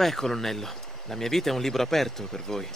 Beh, colonnello, la mia vita è un libro aperto per voi.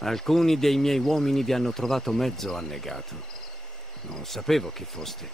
Alcuni dei miei uomini vi hanno trovato mezzo annegato. Non sapevo chi foste,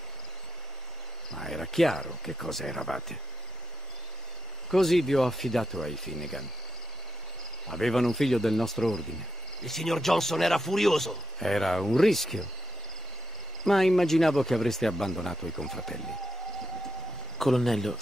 ma era chiaro che cosa eravate. Così vi ho affidato ai Finnegan. Avevano un figlio del nostro ordine. Il signor Johnson era furioso. Era un rischio, ma immaginavo che avreste abbandonato i confratelli. Colonnello,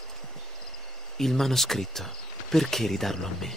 il manoscritto, perché ridarlo a me?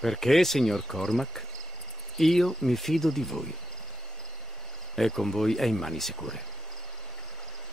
Perché, signor Cormac, io mi fido di voi. E con voi è in mani sicure.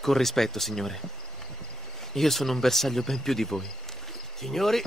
Con rispetto, signore. Io sono un bersaglio ben più di voi. Signori,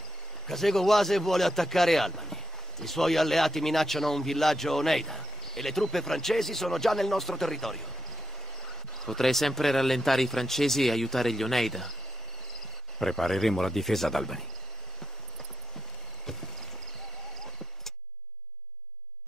Kasego Wase vuole attaccare Albany. I suoi alleati minacciano un villaggio Oneida e le truppe francesi sono già nel nostro territorio. Potrei sempre rallentare i francesi e aiutare gli Oneida. Prepareremo la difesa ad Albany.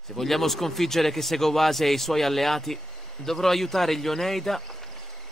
Se vogliamo sconfiggere Kesegowase e i suoi alleati, dovrò aiutare gli Oneida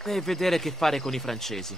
e vedere che fare con i francesi.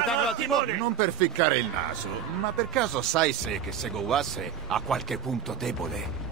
Capitano al timone! Non per ficcare il naso, ma per caso sai se che Segowase ha qualche punto debole?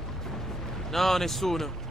No, nessuno.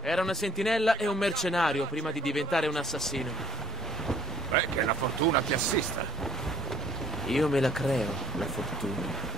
Era una sentinella e un mercenario prima di diventare un assassino. Beh, che la fortuna ti assista. Io me la creo, la fortuna.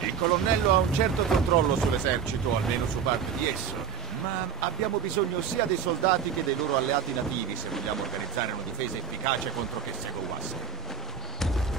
Il colonnello ha un certo controllo sull'esercito, almeno su parte di esso. Ma abbiamo bisogno sia dei soldati che dei loro alleati nativi se vogliamo organizzare una difesa efficace contro che Segowase.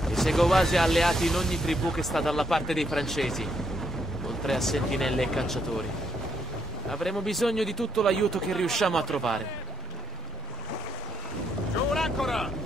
E Segowase ha alleati in ogni tribù che sta dalla parte dei francesi, oltre a sentinelle e cacciatori. Avremo bisogno di tutto l'aiuto che riusciamo a trovare. Giù l'ancora!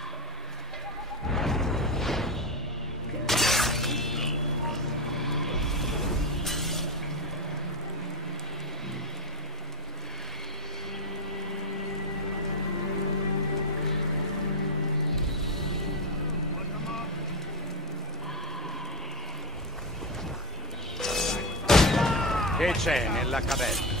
C'è nella caverna?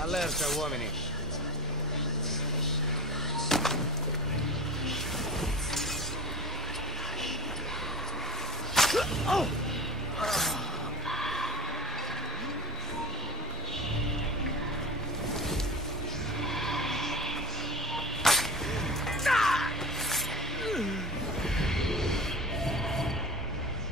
Allerta, uomini.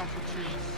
My gratitude,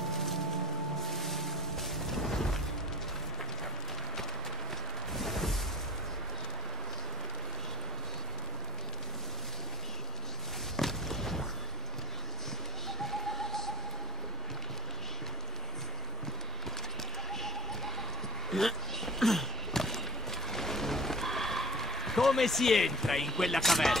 Come si entra in quella caverna?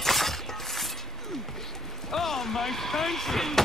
Oh, my thanks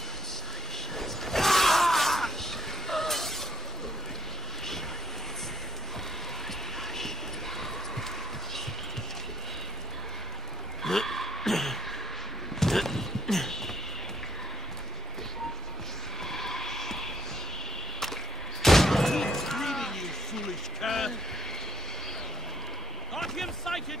Artyom sighted!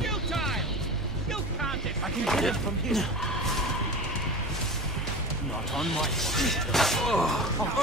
Futile! You can't escape! I can get it from here. Not on my get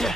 you.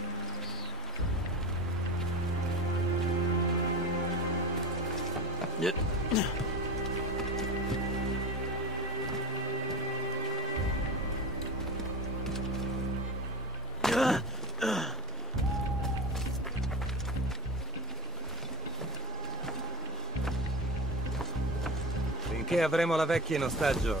Finché avremo la vecchia in ostaggio,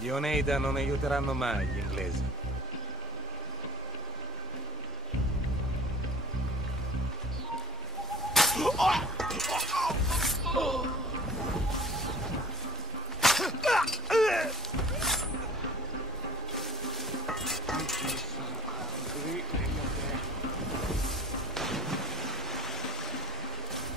gli Oneida non aiuteranno mai gli inglesi.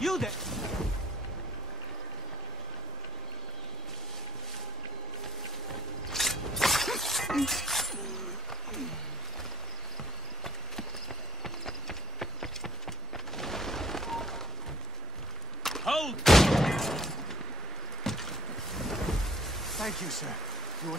You there!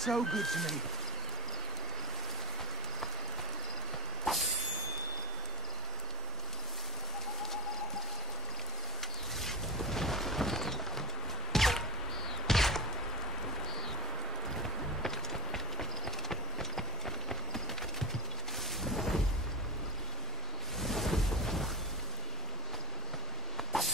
So good to me.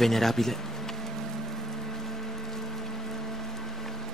Venerabile.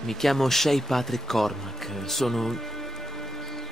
Mi chiamo Shay Patrick Cormac. Sono.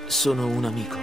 sono un amico.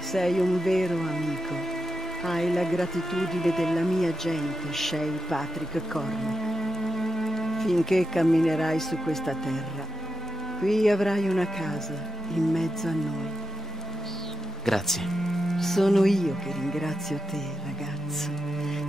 Sei un vero amico. Hai la gratitudine della mia gente, Shay Patrick Cormac. Finché camminerai su questa terra, qui avrai una casa in mezzo a noi. Grazie. Sono io che ringrazio te, ragazzo.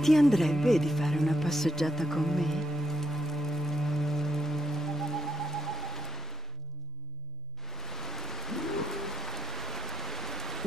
Ti andrebbe di fare una passeggiata con me?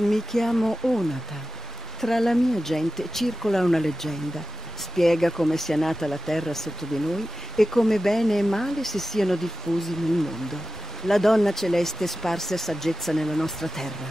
Mi chiamo Onata. Tra la mia gente circola una leggenda. Spiega come sia nata la terra sotto di noi e come bene e male si siano diffusi nel mondo. La donna celeste sparse saggezza nella nostra terra.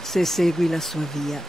Se segui la sua via,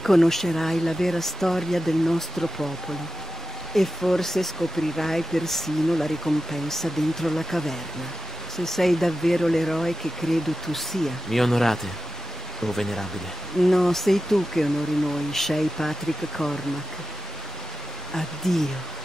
conoscerai la vera storia del nostro popolo e forse scoprirai persino la ricompensa dentro la caverna. Se sei davvero l'eroe che credo tu sia. Mi onorate, o venerabile. No, sei tu che onori noi, Shay Patrick Cormac. Addio.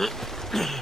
Huh?